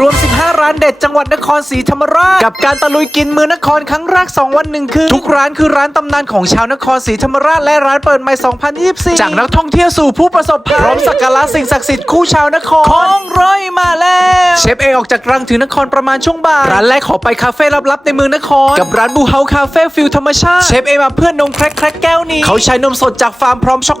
รวม 15 ร้านเด็ดจังหวัดนครศรีธรรมราช กับการตะลุยกินมือนครครั้งแรก 2 วันหนึ่งคืนทุกร้านคือร้านตำนานของชาวนครศรีธรรมราชและร้านเปิดใหม่ 2024 จากนักท่องเที่ยวสู่ผู้ประสบภัยพร้อมสักการะสิ่งศักดิ์สิทธิ์คู่ชาวนครของร้อยมาแล้ว เชฟเอออกจากรังถึงนครประมาณช่วงบ่ายร้านแรกขอไปคาเฟ่ลับๆในเมืองนคร กับร้านบูเฮาคาเฟ่ฟิลธรรมชาติเชฟเอมาเพื่อนนมแครกแครกแก้วนี้เขาใช้นมสดจากฟาร์มพร้อมช็อกโ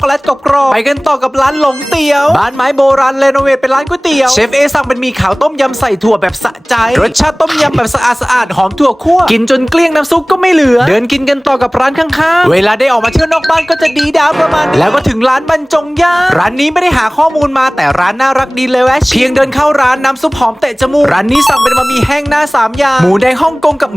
กแลตกรอบๆไปกันต่อกับร้านหลงเตี๋ยวบ้านไม้โบราณเรโนเวทเป็นร้านก๋วยเตี๋ยวเชฟเอสั่งเป็นหมีขาวต้มยำใส่ถั่วแบบสะใจ รสชาติต้มยำแบบสะอาดสะอาดหอมถั่วคั่ว กินจนเกลี้ยงน้ำซุปก็ไม่เหลือ เดินกินกันต่อกับร้านข้างๆ เวลาได้ออกมาเที่ยวนอกบ้านก็จะดีดาวประมาณแล้วก็ถึงร้านบรรจงย่างร้านนี้ไม่ได้หาข้อมูลมาแต่ร้านน่ารักดีเลยแวะเพียงเดินเข้าร้านน้ำซุปหอมเตะจมูกร้านนี้สั่งเป็นบะหมี่แห้งหน้าสามอย่างหมูแดงฮ่องกงกับห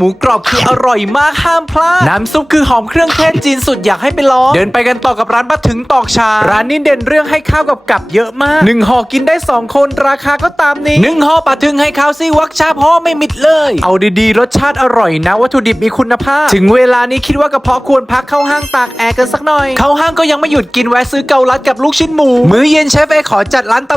มูกรอบคืออร่อยมากห้ามพลาดน้ำซุปคือหอมเครื่องเทศจีนสุดอยากให้ไปลองเดินไปกันต่อกับร้านปลาถึงตอกชา ร้านนี้เด่นเรื่องให้ข้าวกับกับเยอะมากหนึ่งห่อกินได้สองคนราคาก็ตามนี้หนึ่งห่อปลาถึงให้ข้าวซี่วักชาพ่อไม่มิดเลย เอาดีๆ รสชาติอร่อยนะ วัตถุดิบมีคุณภาพ ถึงเวลานี้คิดว่ากระเพาะควรพักเข้าห้างตากแอร์กันสักหน่อย เข้าห้างก็ยังไม่หยุดกินแวะซื้อเกาลัดกับลูกชิ้นหมู มื้อเย็นเชฟเอขอจัดร้านต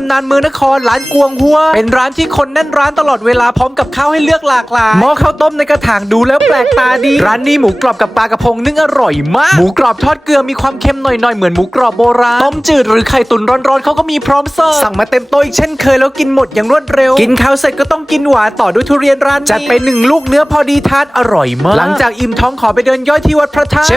ำนานเมืองนครร้านกวงหัว เป็นร้านที่คนแน่นร้านตลอดเวลาพร้อมกับข้าวให้เลือกหลากหลายหม้อข้าวต้มในกระถางดูแล้วแปลกตาดี ร้านนี้หมูกรอบกับปลากระพงนึ่งอร่อยมาก หมูกรอบทอดเกลือมีความเค็มหน่อยๆเหมือนหมูกรอบโบราณ ต้มจืดหรือไข่ตุ๋นร้อนๆเขาก็มีพร้อมเสิร์ฟ สั่งมาเต็มโต๊ะอีกเช่นเคยแล้วกินหมดอย่างรวดเร็ว กินข้าวเสร็จก็ต้องกินหวานต่อด้วยทุเรียนร้านนี้จัดไปหนึ่งลูกเนื้อพอดีทานอร่อยมาก หลังจากอิ่มท้องขอไปเดินย่อยที่วัดพระธาตุเช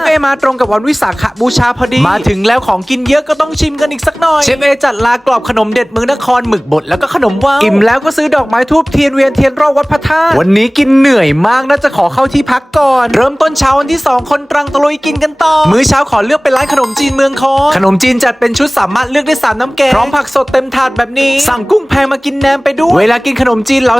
ฟเอมาตรงกับวันวิสาขบูชาพอดี มาถึงแล้วของกินเยอะก็ต้องชิมกันอีกสักหน่อย เชฟเอจัดลากรอบขนมเด็ดเมืองนครหมึกบดแล้วก็ขนมว่าวอิ่มแล้วก็ซื้อดอกไม้ทูบเทียนเวียนเทียนรอบวัดพระธาตุวันนี้กินเหนื่อยมากน่าจะขอเข้าที่พักก่อน เริ่มต้นเช้าวันที่ 2 คนตรังตะลุยกินกันต่อมื้อเช้าขอเลือกเป็นร้านขนมจีนเมืองคอนขนมจีนจัดเป็นชุดสามารถเลือกได้สามน้ำแกงพร้อมผักสดเต็มถาดแบบนี้ สั่งกุ้งแพงมากินแหนมไปด้วยเวลากินขนมจีนเรา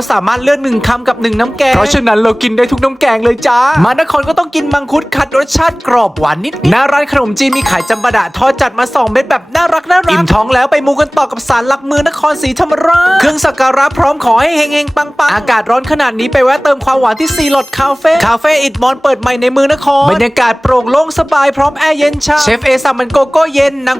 สามารถเลือกหนึ่งคำกับหนึ่งน้ำแกง เพราะฉะนั้นเรากินได้ทุกน้ำแกงเลยจ้า มานครก็ต้องกินมังคุดขัดรสชาติกรอบหวานนิดๆหน้าร้านขนมจีนมีขายจำปาดะทอดจัดมา2เม็ดแบบน่ารักน่ารักอิ่มท้องแล้วไปมูกันต่อกับสารหลักเมืองนครศรีธรรมราช เครื่องสักการะพร้อมขอให้เฮงๆปังๆอากาศร้อนขนาดนี้ไปแวะเติมความหวานที่ซีลอดคาเฟ่คาเฟ่อิดมอนเปิดใหม่ในเมืองนครบรรยากาศโปร่งโล่งสบายพร้อมแอร์เย็นชาเชฟเอสั่งมันโกโก้เย็นนั่ง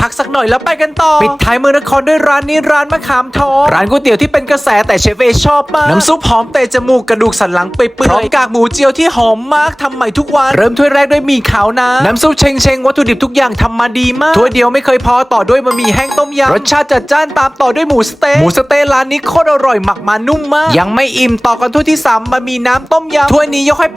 พักสักหน่อยแล้วไปกันต่อปิดท้ายเมืองนครด้วยร้านนี้ร้านมะขามทองร้านก๋วยเตี๋ยวที่เป็นกระแสแต่เชฟเอชอบมาก น้ำซุปหอมเตะจมูกกระดูกสันหลังเปื่อยๆพร้อมกากหมูเจียวที่หอมมากทำใหม่ทุกวัน เริ่มถ้วยแรกด้วยหมี่ขาวนะน้ำซุปเชงเชงๆวัตถุดิบทุกอย่างทำมาดีมากถ้วยเดียวไม่เคยพอต่อด้วยบะหมี่แห้งต้มยำรสชาติจัดจ้านตามต่อด้วยหมูสเต๊ะหมูสเต๊ะร้านนี้โคตรอร่อยหมักมานุ่มมาก ยังไม่อิ่มต่อกันถ้วยที่3บะหมี่น้ำต้มยำถ้วยนี้ยกให้เ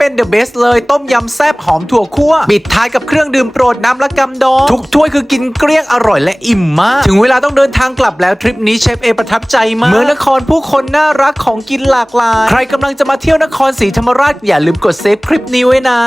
ป็นเดอะเบสเลยต้มยำแซ่บหอมถั่วคั่วปิดท้ายกับเครื่องดื่มโปรดน้ำละกำดองทุกถ้วยคือกินเกลี้ยงอร่อยและอิ่มมาก ถึงเวลาต้องเดินทางกลับแล้วทริปนี้เชฟเอประทับใจมากเมืองนครผู้คนน่ารักของกินหลากหลาย ใครกำลังจะมาเที่ยวนครศรีธรรมราชอย่าลืมกดเซฟคลิปนี้ไว้นะ